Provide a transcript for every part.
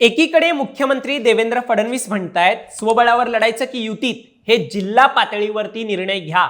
एकीकडे मुख्यमंत्री देवेंद्र फडणवीस म्हणतायत स्वबळावर लढायचं की युतीत हे जिल्हा पातळीवरती निर्णय घ्या.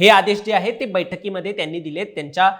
हे आदेश जे आहेत ते बैठकीमध्ये त्यांनी दिलेत त्यांच्या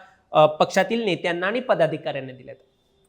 पक्षातील नेत्यांना आणि पदाधिकाऱ्यांना दिलेत.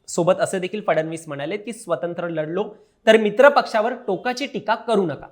सोबत असं देखील फडणवीस म्हणाले की स्वतंत्र लढलो तर मित्र पक्षावर टोकाची टीका करू नका.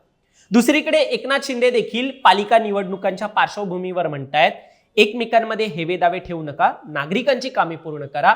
दुसरीकडे एकनाथ शिंदे देखील पालिका निवडणुकांच्या पार्श्वभूमीवर म्हणतायत एकमेकांमध्ये हेवे दावे ठेवू नका नागरिकांची कामे पूर्ण करा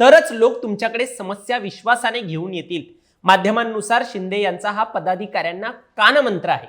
तरच लोक तुमच्याकडे समस्या विश्वासाने घेऊन येतील. माध्यमांनुसार शिंदे यांचा हा पदाधिकाऱ्यांना कानमंत्र आहे.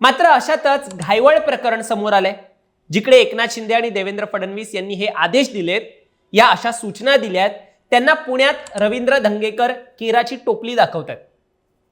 मात्र अशातच घायवळ प्रकरण समोर आलंय. जिकडे एकनाथ शिंदे आणि देवेंद्र फडणवीस यांनी हे आदेश दिलेत या अशा सूचना दिल्यात त्यांना पुण्यात रवींद्र धंगेकर केराची टोपली दाखवतात.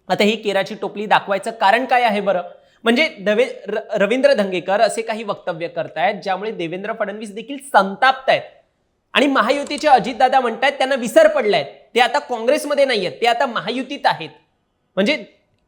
आता ही केराची टोपली दाखवायचं कारण काय आहे बरं? म्हणजे दवे र- रवींद्र धंगेकर असे काही वक्तव्य करतायत ज्यामुळे देवेंद्र फडणवीस देखील संतापतायत. आणि महायुतीचे अजितदादा म्हणतायत त्यांना विसर पडलायत. ते आता काँग्रेसमध्ये नाही आहेत ते आता महायुतीत आहेत. म्हणजे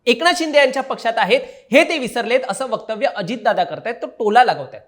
एकनाथ शिंदे यांच्या पक्षात आहेत हे ते विसरलेत असं वक्तव्य अजितदादा करतायत तो टोला लागवतायत.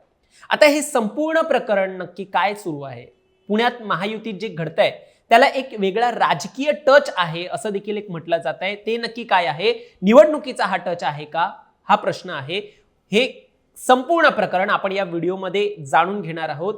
आता हे संपूर्ण प्रकरण नक्की काय सुरू आहे? पुण्यात महायुतीत जे घडतंय त्याला एक वेगळा राजकीय टच आहे असं देखील एक म्हटलं जात आहे ते नक्की काय आहे? निवडणुकीचा हा टच आहे का? हा प्रश्न आहे. हे संपूर्ण प्रकरण आपण या व्हिडिओमध्ये जाणून घेणार आहोत.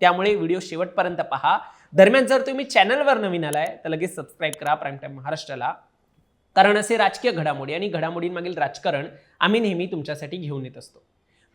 त्यामुळे व्हिडिओ शेवटपर्यंत पहा. दरम्यान जर तुम्ही चॅनलवर नवीन आलाय तर लगेच सबस्क्राईब करा प्राईम टाईम महाराष्ट्राला. कारण असे राजकीय घडामोडी आणि घडामोडींमागील राजकारण आम्ही नेहमी तुमच्यासाठी घेऊन येत असतो.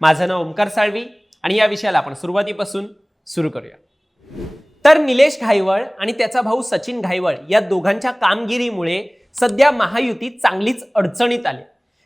माझं नाव ओमकार साळवी आणि या विषयाला आपण सुरुवातीपासून सुरू करूया. तर निलेश घायवळ आणि त्याचा भाऊ सचिन घायवळ या दोघांच्या कामगिरीमुळे सध्या महायुती चांगलीच अडचणीत आली.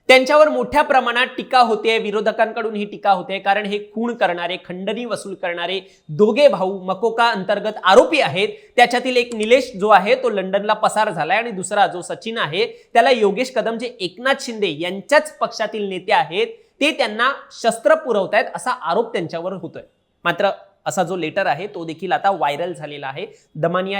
त्यांच्यावर मोठ्या प्रमाणात टीका होते विरोधकांकडून ही टीका होते. कारण हे खून करणारे खंडणी वसूल करणारे दोघे भाऊ मकोका अंतर्गत आरोपी आहेत. त्याच्यातील एक निलेश जो आहे तो लंडनला पसार झालाय आणि दुसरा जो सचिन आहे त्याला योगेश कदम जे एकनाथ शिंदे यांच्याच पक्षातील नेते आहेत ते त्यांना शस्त्र पुरवत आहेत असा आरोप त्यांच्यावर होतोय. मात्र असा जो लेटर आहे तो देखील आता व्हायरल झालेला आहे. दमानिया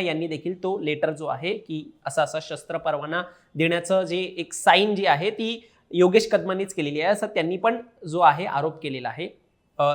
यांनी देखील तो लेटर जो आहे की असा असा शस्त्र परवाना देण्याचं जे एक साईन जी आहे ती योगेश कदमांनीच केलेली आहे. असं त्यांनी पण जो आहे आरोप केलेला आहे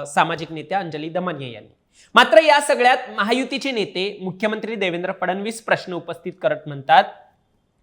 सामाजिक नेत्या अंजली दमानिया यांनी. मात्र या सगळ्यात महायुतीचे नेते मुख्यमंत्री देवेंद्र फडणवीस प्रश्न उपस्थित करत म्हणतात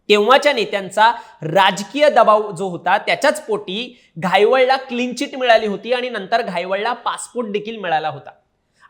तेव्हाच्या नेत्यांचा राजकीय दबाव जो होता त्याच्याच पोटी घायवळला क्लीन चिट मिळाली होती आणि नंतर घायवळला पासपोर्ट देखील मिळाला होता.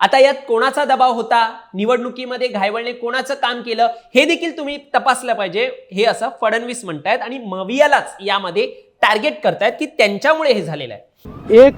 आता यात कोणाचा दबाव होता? निवडणुकीमध्ये घायवळने कोणाचं काम केलं? हे देखील तुम्ही तपासलं पाहिजे. हे असं फडणवीस म्हणतायत आणि मवियालाच यामध्ये टार्गेट करतायत की त्यांच्यामुळे हे झालेलं आहे. एक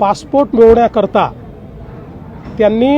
पासपोर्ट मिळवण्याकरता त्यांनी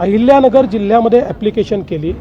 अहिल्यानगर जिल्ह्यामध्ये ॲप्लिकेशन केली.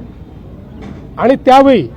आणि त्यावेळी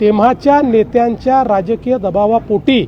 तेव्हाच्या नेत्यांच्या राजकीय दबावापोटी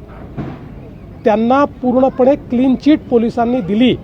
त्यांना पूर्णपणे क्लीन चिट पोलिसांनी दिली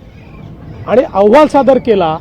आणि अहवाल सादर केला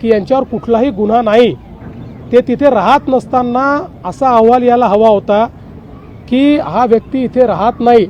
की यांच्यावर कुठलाही गुन्हा नाही. ते तिथे राहत नसताना असा अहवाल यायला हवा होता की हा व्यक्ती इथे राहत नाही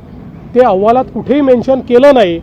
ते अहवालात कुठेही मेन्शन केलं नाही.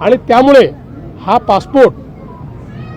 आणि त्यामुळे हा पासपोर्ट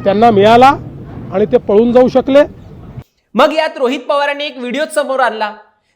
त्यांना मिळाला आणि ते पळून जाऊ शकले. मग यात रोहित पवारांनी एक व्हिडिओ समोर आणला.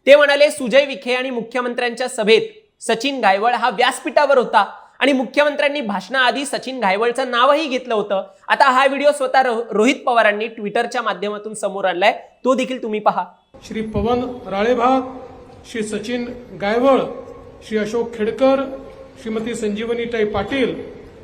ते म्हणाले सुजय विखे आणि मुख्यमंत्र्यांच्या सभेत सचिन घायवळ हा व्यासपीठावर होता आणि मुख्यमंत्र्यांनी भाषणाआधी सचिन घायवळचं नावही घेतलं होतं. आता हा व्हिडिओ स्वतः रोहित पवारांनी ट्विटरच्या माध्यमातून समोर आणलाय. तो देखील तुम्ही पहा. श्री पवन राळेभाग श्री सचिन गायवळ श्री अशोक खेडकर श्रीमती संजीवनीताई पाटील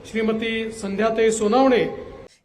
श्रीमती संध्याताई सोनावणे.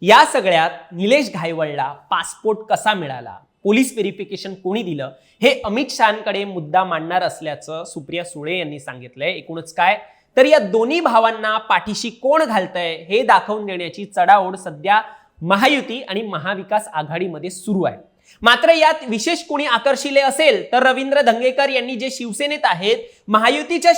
या सगळ्यात निलेश घायवळला पासपोर्ट कसा मिळाला? पोलीस व्हेरिफिकेशन कोणी दिलं? हे अमित शहाकडे मुद्दा मांडणार असल्याचं सुप्रिया सुळे यांनी सांगितलंय. एकूणच काय? तर या दोन्ही भावांना पाठीशी कोण घालतंय हे दाखवून देण्याची चढाओढ सध्या महायुती आणि महाविकास आघाडीमध्ये सुरू आहे. मात्र यात विशेष कोणी आकर्षिले असेल तर रवींद्र धंगेकर यांनी जे शिवसेनेत आहेत महायुतीच्या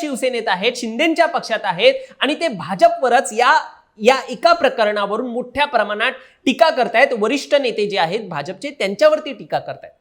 शिवसेनेत आहेत शिंदेच्या पक्षात आहेत आणि ते भाजपवरच या या एका प्रकरणावरून मोठ्या प्रमाणात टीका करतायत. वरिष्ठ नेते जे आहेत भाजपचे त्यांच्यावरती टीका करतायत.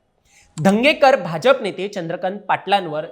धंगेकर भाजप नेते चंद्रकांत पाटलांवर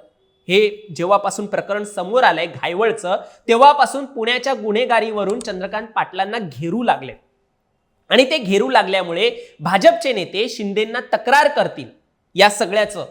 हे जेव्हापासून प्रकरण समोर आलंय घायवळचं तेव्हापासून पुण्याच्या गुन्हेगारीवरून चंद्रकांत पाटलांना घेरू लागले आणि ते घेरू लागल्यामुळे भाजपचे नेते शिंदेंना तक्रार करतील. या सगळ्याचं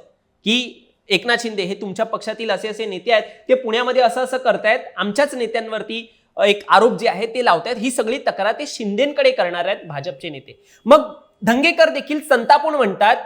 की एकनाथ शिंदे हे तुमच्या पक्षातील असे असे नेते आहेत ते पुण्यामध्ये असं असं करतायत आमच्याच नेत्यांवरती एक आरोप जे आहे ते लावतायत ही सगळी तक्रार ते शिंदेकडे करणार आहेत भाजपचे नेते. मग धंगेकर देखील संतापून म्हणतात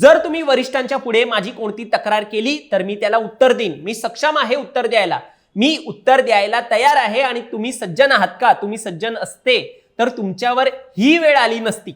जर तुम्ही वरिष्ठांच्या पुढे माझी कोणती तक्रार केली तर मी त्याला उत्तर देईन. मी सक्षम आहे उत्तर द्यायला. मी उत्तर द्यायला तयार आहे आणि तुम्ही सज्जन आहात का? तुम्ही सज्जन असते. तर तुमच्यावर ही वेळ आली नसती.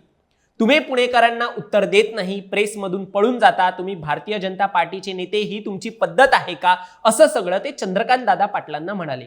तुम्ही पुणेकरांना उत्तर देत नाही प्रेसमधून पळून जाता तुम्ही भारतीय जनता पार्टीचे नेते ही तुमची पद्धत आहे का? असं सगळं ते चंद्रकांत दादा पाटलांना म्हणाले.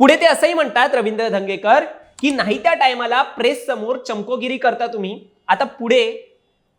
पुढे ते असंही म्हणतात रवींद्र धंगेकर की नाही त्या टायमाला प्रेस समोर चमकोगिरी करता तुम्ही. आता पुढे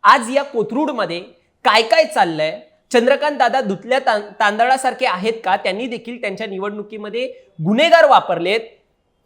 आज या कोथरूडमध्ये काय काय चाललंय? चंद्रकांत दादा धुतल्या तांदळासारखे आहेत का? त्यांनी देखील त्यांच्या निवडणुकीमध्ये गुन्हेगार वापरलेत.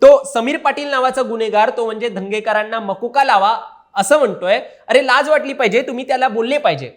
तो समीर पाटील नावाचा गुन्हेगार तो म्हणजे धंगेकरांना मकोका लावा असं म्हणतोय. अरे लाज वाटली पाहिजे तुम्ही त्याला बोलले पाहिजे.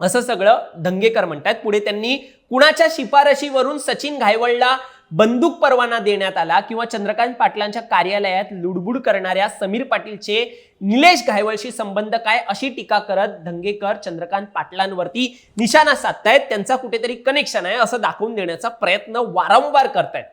असं सगळं धंगेकर म्हणतात पुढे त्यांनी कुणाच्या शिफारशीवरून सचिन घायवळला बंदूक परवाना देण्यात आला किंवा चंद्रकांत पाटलांच्या कार्यालयात लुडबुड करणाऱ्या समीर पाटीलचे निलेश घायवळशी संबंध काय अशी टीका करत धंगेकर चंद्रकांत पाटलांवरती निशाणा साधतायत. त्यांचा कुठेतरी कनेक्शन आहे असं दाखवून देण्याचा प्रयत्न वारंवार करतायत.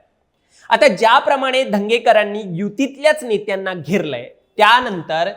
आता ज्याप्रमाणे धंगेकरांनी युतीतल्याच नेत्यांना घेरलंय त्यानंतर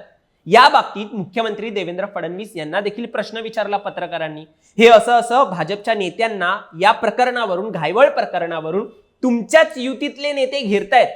या बाबतीत मुख्यमंत्री देवेंद्र फडणवीस यांना देखील प्रश्न विचारला पत्रकारांनी. हे असं असं भाजपच्या नेत्यांना या प्रकरणावरून घायवळ प्रकरणावरून तुमच्याच युतीतले नेते घेरतायत.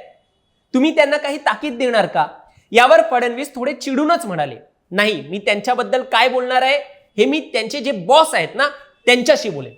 तुम्ही त्यांना काही ताकीद देणार का? यावर फडणवीस थोडे चिडूनच म्हणाले. नाही मी त्यांच्याबद्दल काय बोलणार आहे हे मी त्यांचे जे बॉस आहेत ना त्यांच्याशी बोलेन.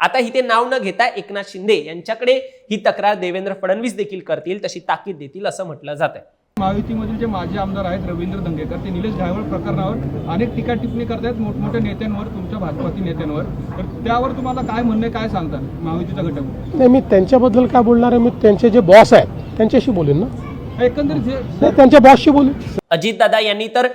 आता इथे नाव न घेता एकनाथ शिंदे यांच्याकडे ही तक्रार देवेंद्र फडणवीस देखील करतील तशी ताकीद देतील असं म्हटलं जात आहे महायुतीमधील जे माजी आमदार आहेत रवींद्र दंगेकर ते निलेश घायवळ प्रकरणावर अनेक टीका टिप्पणी करतायत मोठमोठ्या नेत्यांवर तुमच्या भाजपातील नेत्यांवर. तर त्यावर तुम्हाला काय म्हणणं आहे, काय सांगतात महायुतीचा घटक? नाही मी त्यांच्याबद्दल काय बोलणार आहे? मी त्यांचे जे बॉस आहेत त्यांच्याशी बोलेन ना. एकंदरीत जे त्यांच्या बॉसशी बोलेन. अजितदादा यांनी तर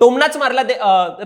टोमनाच मारला दे-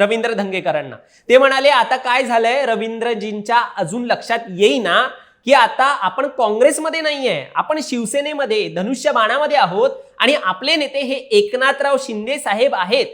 रवींद्र धंगेकरांना. ते म्हणाले आता काय झालंय? रवींद्रजींच्या अजून लक्षात येईना की आता आपण काँग्रेसमध्ये नाहीये. आपण शिवसेनेमध्ये धनुष्य बाणामध्ये आहोत आणि आपले नेते हे एकनाथराव शिंदे साहेब आहेत.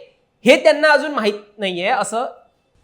हे त्यांना अजून माहीत नाहीये. असं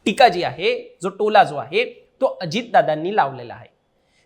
टीका जी आहे जो टोला जो आहे तो अजितदादांनी लावलेला आहे.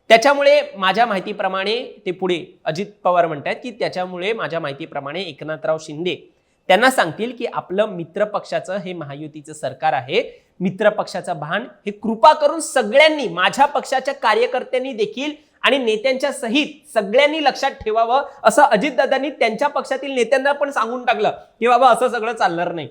त्याच्यामुळे माझ्या माहितीप्रमाणे ते पुढे अजित पवार म्हणतात की त्याच्यामुळे माझ्या माहितीप्रमाणे एकनाथराव शिंदे त्यांना सांगतील की आपलं मित्रपक्षाचं हे महायुतीचं सरकार आहे मित्रपक्षाचं भान हे कृपा करून सगळ्यांनी माझ्या पक्षाच्या कार्यकर्त्यांनी देखील आणि नेत्यांच्या सहित सगळ्यांनी लक्षात ठेवावं असं अजितदादांनी त्यांच्या पक्षातील नेत्यांना पण सांगून टाकलं की बाबा असं सगळं चालणार नाही.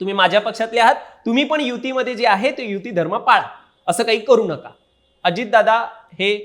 तुम्ही माझ्या पक्षातले आहात तुम्ही पण युतीमध्ये जे आहे ते युती धर्म पाळा असं काही करू नका. अजितदादा हे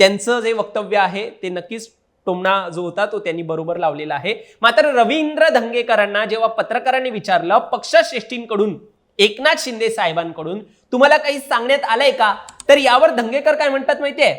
त्यांचं जे वक्तव्य आहे ते नक्कीच टोमणा जो होता तो त्यांनी बरोबर लावलेला आहे. मात्र रवींद्र धंगेकरांना जेव्हा पत्रकारांनी विचारलं पक्षश्रेष्ठींकडून एकनाथ शिंदे साहेबांकडून तुम्हाला काही सांगण्यात आलंय का? तर यावर धंगेकर काय म्हणतात माहितीये?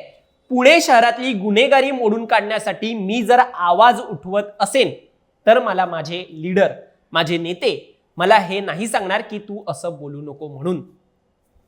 पुणे शहरातली गुन्हेगारी मोडून काढण्यासाठी मी जर आवाज उठवत असेन तर मला माझे लीडर माझे नेते मला हे नाही सांगणार की तू असं बोलू नको म्हणून.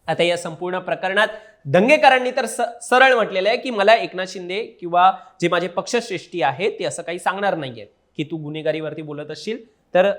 आता या संपूर्ण प्रकरणात दंगेकरांनी तर स- सरळ म्हटलेलं आहे की मला एकनाथ शिंदे किंवा जे माझे पक्षश्रेष्ठी आहेत ते असं काही सांगणार नाहीयेत. की तू गुन्हेगारीवरती बोलत असशील तर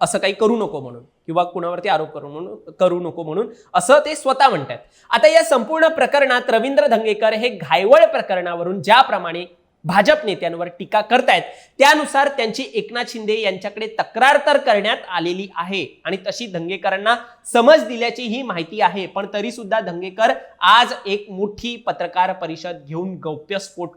असं काही करू नको म्हणून किंवा कुणावरती आरोप करू म्हणून करू नको म्हणून असं ते स्वतः म्हणतात आता या संपूर्ण प्रकरणात रवींद्र धंगेकर हे घायवळ प्रकरणावरून ज्याप्रमाणे भाजप नेत्यांवर टीका करतायत. त्यानुसार त्यांची एकनाथ शिंदे यांच्याकडे तक्रार तर करण्यात आलेली आहे आणि तशी दंगेकरांना समज दिल्याची ही माहिती आहे. पण तरी सुद्धा दंगेकर आज एक मोठी पत्रकार परिषद घेऊन गौप्यस्फोट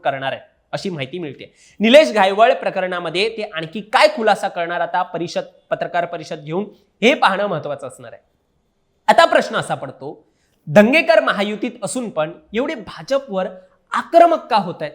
करणार आहे अशी माहिती मिळते. निलेश घायवळ प्रकरणामध्ये ते आणखी काय खुलासा करणार आता परिषद पत्रकार परिषद घेऊन हे पाहणं महत्वाचं असणार आहे. आता प्रश्न असा पडतो दंगेकर महायुतीत असून पण एवढे भाजपवर आक्रमक का होत आहेत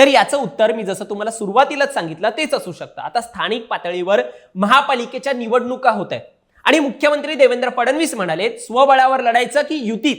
तर याचं उत्तर मी जसं तुम्हाला सुरुवातीलाच सांगितलं तेच असू शकतं. आता स्थानिक पातळीवर महापालिकेच्या निवडणुका होत आहेत. आणि मुख्यमंत्री देवेंद्र फडणवीस म्हणाले स्वबळावर लढायचं की युतीत?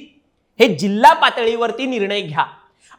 हे जिल्हा पातळीवरती निर्णय घ्या.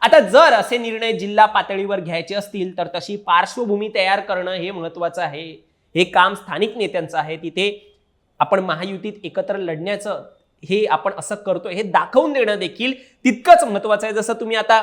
आता जर असे निर्णय जिल्हा पातळीवर घ्यायचे असतील तर तशी पार्श्वभूमी तयार करणं हे महत्वाचं आहे. हे काम स्थानिक नेत्यांचं आहे. तिथे आपण महायुतीत एकत्र लढण्याचं हे आपण असं करतोय हे दाखवून देणं देखील तितकंच महत्वाचं आहे. जसं तुम्ही आता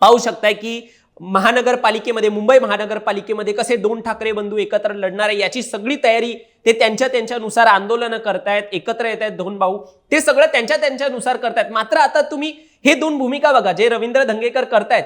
पाहू शकताय की महानगरपालिकेमध्ये मुंबई महानगरपालिकेमध्ये कसे दोन ठाकरे बंधू एकत्र लढणार आहे याची सगळी तयारी ते त्यांच्या त्यांच्यानुसार आंदोलनं करतायत एकत्र येत आहेत दोन भाऊ. ते सगळं त्यांच्या त्यांच्यानुसार करतायत. मात्र आता तुम्ही हे दोन भूमिका बघा जे रवींद्र धंगेकर करतायत.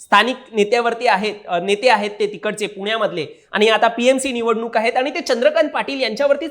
स्थानिक नेत्यावरती आहेत नेते आहेत ते तिकडचे पुण्यामधले. आणि आता पीएमसी निवडणूक आहेत आणि ते चंद्रकांत पाटील यांच्यावरतीच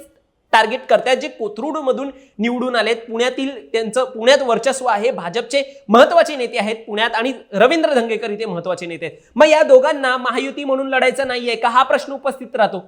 टार्गेट करतायत जे कोथरूडमधून निवडून आलेत. पुण्यातील त्यांचं पुण्यात वर्चस्व आहे. भाजपचे महत्त्वाचे नेते आहेत पुण्यात आणि रवींद्र धंगेकर इथे महत्त्वाचे नेते आहेत. मग या दोघांना महायुती म्हणून लढायचं नाहीये का? हा प्रश्न उपस्थित राहतो.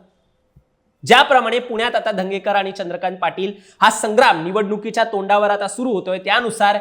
ज्याप्रमाणे पुण्यात आता धंगेकर आणि चंद्रकांत पाटील हा संग्राम निवडणुकीच्या तोंडावर आता सुरू होतोय त्यानुसार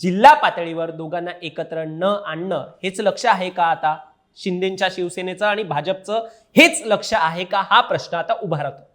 जिल्हा पातळीवर दोघांना एकत्र न आणणं हेच लक्ष आहे का आता? शिंदेच्या शिवसेनेचं आणि भाजपचं हेच लक्ष आहे का? हा प्रश्न आता उभा राहतो.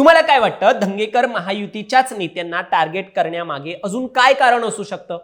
तुम्हाला काय वाटतं? धंगेकर महायुतीच्याच नेत्यांना टार्गेट करण्यामागे अजून काय कारण असू शकतं?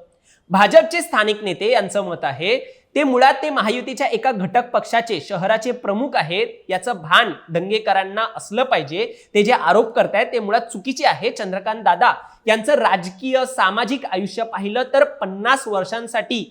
भाजपचे स्थानिक नेते यांचं मत आहे ते मुळात ते महायुतीच्या एका घटक पक्षाचे शहराचे प्रमुख आहेत याचं भान दंगेकरांना असलं पाहिजे. ते जे आरोप करतायत ते मुळात चुकीचे आहे. चंद्रकांत दादा यांचं राजकीय सामाजिक आयुष्य पाहिलं तर पन्नास वर्षांसाठी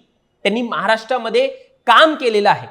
त्यांनी महाराष्ट्रामध्ये काम केलेलं आहे.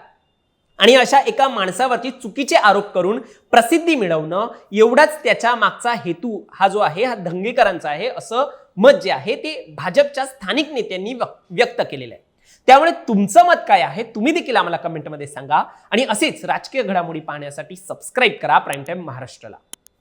आणि अशा एका माणसावरती चुकीचे आरोप करून प्रसिद्धी मिळवणं एवढाच त्याच्या मागचा हेतू हा जो आहे हा दंगेकरांचा आहे असं मत जे आहे ते भाजपच्या स्थानिक नेत्यांनी व्यक्त केलेलं आहे. त्यामुळे तुमचं मत काय आहे तुम्ही देखील आम्हाला कमेंटमध्ये सांगा. आणि असेच राजकीय घडामोडी पाहण्यासाठी सबस्क्राईब करा प्राईम टाईम महाराष्ट्राला.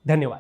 धन्यवाद.